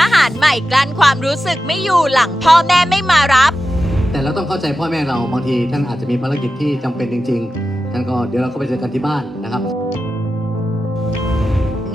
ทหารใหม่กลั้นความรู้สึกไม่อยู่หลังพ่อแม่ไม่มารับ แต่เราต้องเข้าใจพ่อแม่เราบางทีท่านอาจจะมีภารกิจที่จำเป็นจริงๆท่านก็เดี๋ยวเราก็ไปเจอกันที่บ้านนะครับ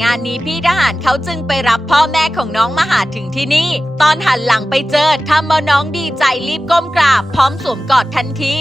งานนี้พี่ทหารเขาจึงไปรับพ่อแม่ของน้องมาหาถึงที่นี่ ตอนหันหลังไปเจอทำเอาน้องดีใจรีบก้มกราบ พร้อมสวมกอดทันที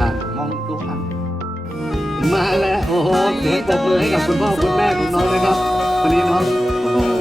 ครับมองดูข้างมาแล้วโอ้โหเสียงปรบมือให้กับคุณพ่อคุณแม่ของน้องนะครับวันนี้น้องโอ้โหหน้าเลย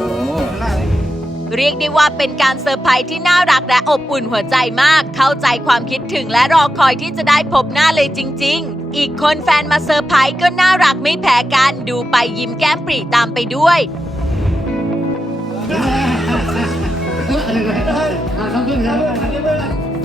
เรียกได้ว่าเป็นการเซอร์ไพรส์ที่น่ารักและอบอุ่นหัวใจมาก เข้าใจความคิดถึงและรอคอยที่จะได้พบหน้าเลยจริง ๆอีกคนแฟนมาเซอร์ไพรส์ก็น่ารักไม่แพ้กัน ดูไปยิ้มแก้มปรีตามไปด้วย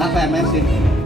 รักแฟนไหมสิ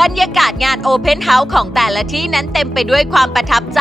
บรรยากาศงานโอเพนเฮาส์ของแต่ละที่นั้นเต็มไปด้วยความประทับใจ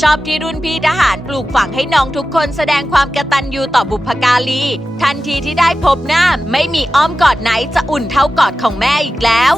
ชอบที่รุ่นพี่ทหารปลูกฝังให้น้องทุกคนแสดงความกตัญญูต่อบุพการี ทันทีที่ได้พบหน้า ไม่มีอ้อมกอดไหนจะอุ่นเท่ากอดของแม่อีกแล้ว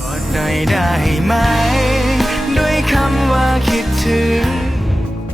กอดหน่อยได้ไหม ด้วยคำว่าคิดถึง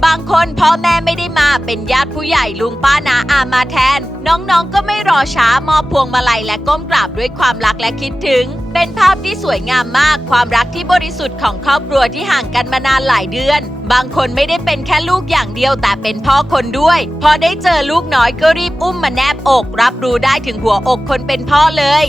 บางคนพ่อแม่ไม่ได้มาเป็นญาติผู้ใหญ่ลุงป้านาอามาแทน น้องๆก็ไม่รอช้ามอบพวงมาลัยและก้มกราบด้วยความรักและคิดถึง เป็นภาพที่สวยงามมาก ความรักที่บริสุทธิ์ของครอบครัวที่ห่างกันมานานหลายเดือน บางคนไม่ได้เป็นแค่ลูกอย่างเดียวแต่เป็นพ่อคนด้วย พอได้เจอลูกน้อยก็รีบอุ้มมาแนบอก รับรู้ได้ถึงหัวอกคนเป็นพ่อเลย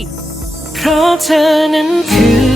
เพราะเธอนั้นคือ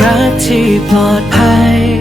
รักที่ปลอดภัย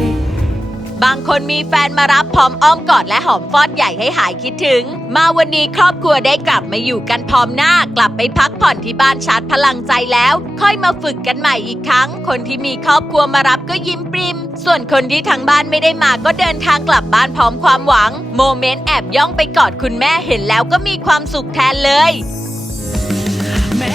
บางคนมีแฟนมารับพร้อมอ้อมกอดและหอมฟอดใหญ่ให้หายคิดถึง มาวันนี้ครอบครัวได้กลับมาอยู่กันพร้อมหน้า กลับไปพักผ่อนที่บ้านชาร์จพลังใจแล้ว ค่อยมาฝึกกันใหม่อีกครั้ง คนที่มีครอบครัวมารับก็ยิ้มปริม ส่วนคนที่ทางบ้านไม่ได้มาก็เดินทางกลับบ้านพร้อมความหวัง โมเมนต์แอบย่องไปกอดคุณแม่เห็นแล้วก็มีความสุขแทนเลย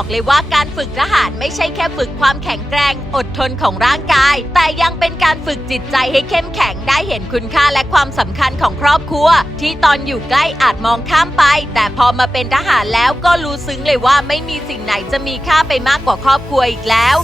บอกเลยว่าการฝึกทหารไม่ใช่แค่ฝึกความแข็งแกร่ง อดทนของร่างกาย แต่ยังเป็นการฝึกจิตใจให้เข้มแข็งได้เห็นคุณค่าและความสำคัญของครอบครัว ที่ตอนอยู่ใกล้อาจมองข้ามไป แต่พอมาเป็นทหารแล้วก็รู้ซึ้งเลยว่าไม่มีสิ่งไหนจะมีค่าไปมากกว่าครอบครัวอีกแล้ว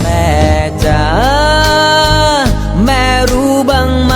แม่จ๋าแม่รู้บ้างไหม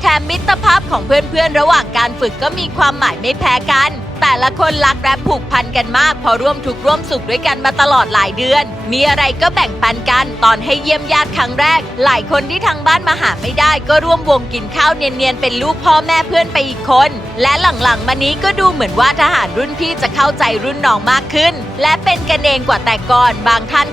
แถมมิตรภาพของเพื่อนๆ ระหว่างการฝึกก็มีความหมายไม่แพ้กัน แต่ละคนรักและผูกพันกันมาก พอร่วมทุกข์ร่วมสุขด้วยกันมาตลอดหลายเดือน มีอะไรก็แบ่งปันกัน ตอนให้เยี่ยมญาติครั้งแรก หลายคนที่ทางบ้านมาหาไม่ได้ ก็ร่วมวงกินข้าวเนียนๆเป็นลูกพ่อแม่เพื่อนไปอีกคน และหลังๆมานี้ก็ดูเหมือนว่าทหารรุ่นพี่จะเข้าใจรุ่นน้องมากขึ้น และเป็นกันเองกว่าแต่ก่อน บางท่าน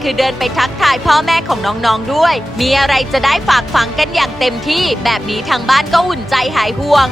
คือเดินไปทักทายพ่อแม่ของน้องๆด้วย มีอะไรจะได้ฝากฝังกันอย่างเต็มที่ แบบนี้ทางบ้านก็อุ่นใจหายห่วง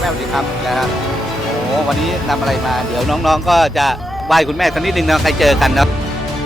แม่สวัสดีครับนะครับ วันนี้นำอะไรมา เดี๋ยวน้องๆ ก็จะไหว้คุณแม่สักนิดนึงนะใครเจอกันเนาะ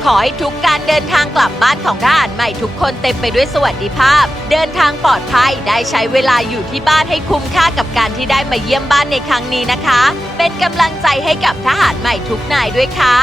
ขอให้ทุกการเดินทางกลับบ้านของทหารใหม่ทุกคนเต็มไปด้วยสวัสดิภาพ เดินทางปลอดภัยได้ใช้เวลาอยู่ที่บ้านให้คุ้มค่ากับการที่ได้มาเยี่ยมบ้านในครั้งนี้นะคะ เป็นกำลังใจให้กับทหารใหม่ทุกนายด้วยค่ะ